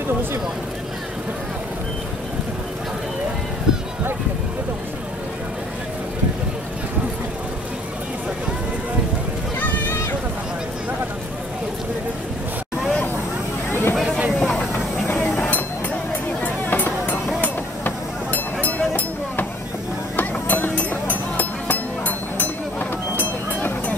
れてほし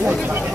Yeah.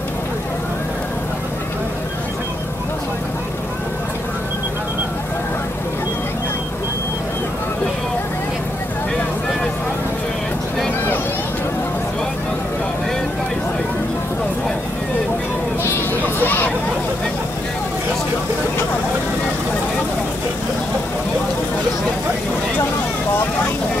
赤いんだよ。